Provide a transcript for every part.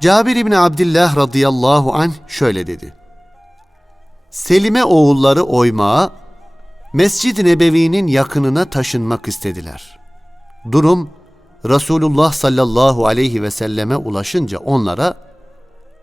Cabir İbni Abdillah radıyallahu anh şöyle dedi. Selime oğulları oymağa Mescid-i Nebevi'nin yakınına taşınmak istediler. Durum Resulullah sallallahu aleyhi ve selleme ulaşınca onlara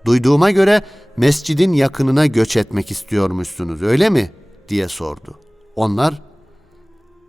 duyduğuma göre mescidin yakınına göç etmek istiyormuşsunuz öyle mi? diye sordu. Onlar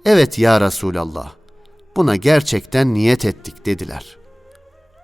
evet ya Resulallah buna gerçekten niyet ettik dediler.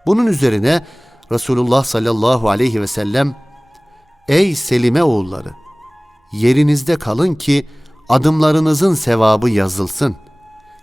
Bunun üzerine Resulullah sallallahu aleyhi ve sellem Ey Selime oğulları yerinizde kalın ki adımlarınızın sevabı yazılsın.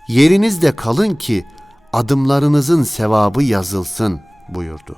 Yerinizde kalın ki adımlarınızın sevabı yazılsın buyurdu.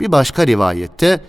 Bir başka rivayette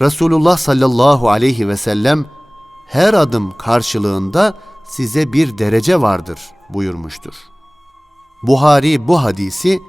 Resulullah sallallahu aleyhi ve sellem her adım karşılığında size bir derece vardır buyurmuştur. Buhari bu hadisi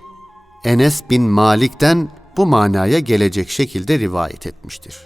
Enes bin Malik'ten bu manaya gelecek şekilde rivayet etmiştir.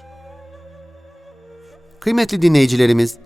Kıymetli dinleyicilerimiz,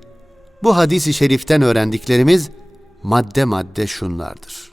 bu hadisi şeriften öğrendiklerimiz madde madde şunlardır.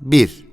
1.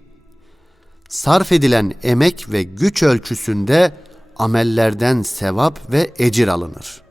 Sarf edilen emek ve güç ölçüsünde amellerden sevap ve ecir alınır.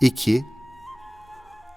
2.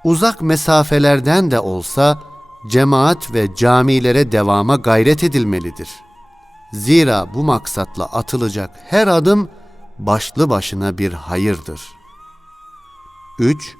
Uzak mesafelerden de olsa cemaat ve camilere devama gayret edilmelidir. Zira bu maksatla atılacak her adım başlı başına bir hayırdır. 3.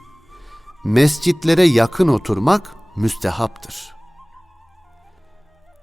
Mescitlere yakın oturmak müstehaptır.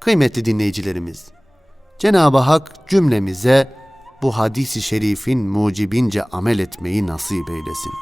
Kıymetli dinleyicilerimiz, Cenab-ı Hak cümlemize bu hadisi şerifin mucibince amel etmeyi nasip eylesin.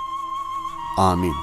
Amin.